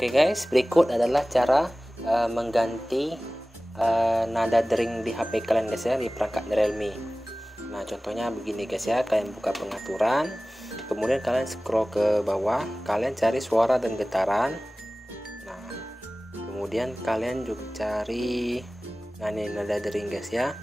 Oke guys, berikut adalah cara uh, mengganti uh, nada dering di HP kalian guys ya di perangkat Realme. Nah, contohnya begini guys ya, kalian buka pengaturan, kemudian kalian scroll ke bawah, kalian cari suara dan getaran. Nah, kemudian kalian juga cari nah ini nada dering guys ya.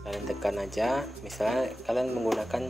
Kalian tekan aja, misalnya kalian menggunakan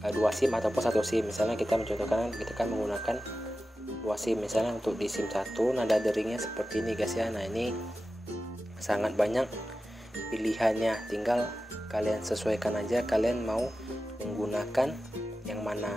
uh, dua SIM ataupun satu SIM. Misalnya kita mencontohkan kita kan menggunakan dua SIM misalnya untuk di SIM satu nada deringnya seperti ini guys ya. Nah ini sangat banyak pilihannya. Tinggal kalian sesuaikan aja kalian mau menggunakan yang mana.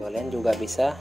Kalian juga bisa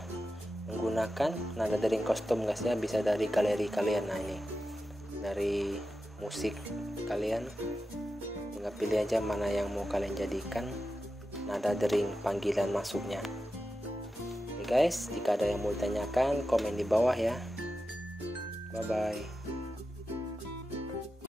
menggunakan nada dering kostum guys ya. Bisa dari galeri kalian. Nah ini dari musik kalian. Tinggal pilih aja mana yang mau kalian jadikan nada dering panggilan masuknya guys jika ada yang mau ditanyakan komen di bawah ya. Bye bye